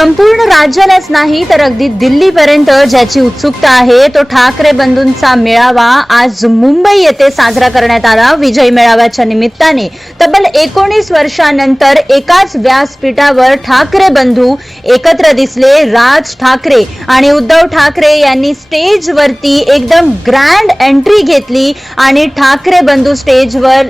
संपूर्ण राज्यालाच नाही तर अगदी दिल्लीपर्यंत ज्याची उत्सुकता आहे तो ठाकरे बंधूंचा मेळावा आज मुंबई येथे साजरा करण्यात आला. विजय मेळाव्याच्या निमित्ताने तब्बल एकोणीस वर्षानंतर एकाच व्यासपीठावर ठाकरे बंधू एकत्र दिसले. राज ठाकरे आणि उद्धव ठाकरे यांनी स्टेजवरती एकदम ग्रँड एंट्री घेतली आणि ठाकरे बंधू स्टेजवर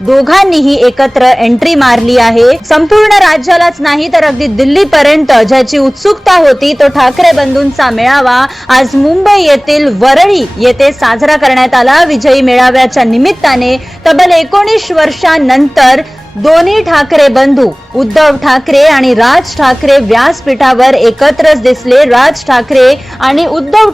दोघांनीही एकत्र एंट्री मारली आहे. संपूर्ण राज्यालाच नाही तर अगदी दिल्लीपर्यंत ज्याची उत्सुकता होती तो ठाकरे बंधूंचा मेळावा आज मुंबई येथील वरळी येथे साजरा करण्यात आला. विजयी मेळाव्याच्या निमित्ताने तब्बल एकोणीस वर्षानंतर दोन्ही ठाकरे बंधू उद्धव ठाकरे आणि राज ठाकरे व्यासपीठावर एकत्रच दिसले. राज ठाकरे आणि उद्धव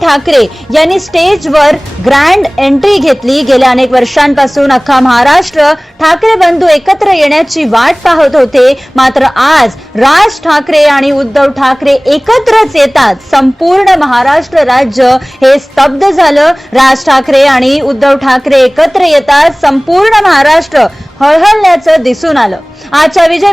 ठाकरे यांनी स्टेजवर ग्रँड एंट्री घेतली. गेल्या अनेक वर्षांपासून अख्खा महाराष्ट्र ठाकरे बंधू एकत्र येण्याची वाट पाहत होते. मात्र आज राज ठाकरे आणि उद्धव ठाकरे एकत्रच येतात. संपूर्ण महाराष्ट्र राज्य हे स्तब्ध झालं. राज ठाकरे आणि उद्धव ठाकरे एकत्र येतात. संपूर्ण महाराष्ट्र हळहळल्याचं दिसून आलं. आजच्या विजय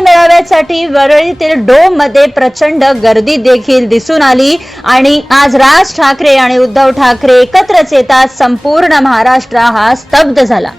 मेळाव्यासाठी वरळीतील डोममध्ये प्रचंड गर्दी देखील दिसून आली आणि आज राज ठाकरे आणि उद्धव ठाकरे एकत्रच येतात. संपूर्ण महाराष्ट्र हा स्तब्ध झाला.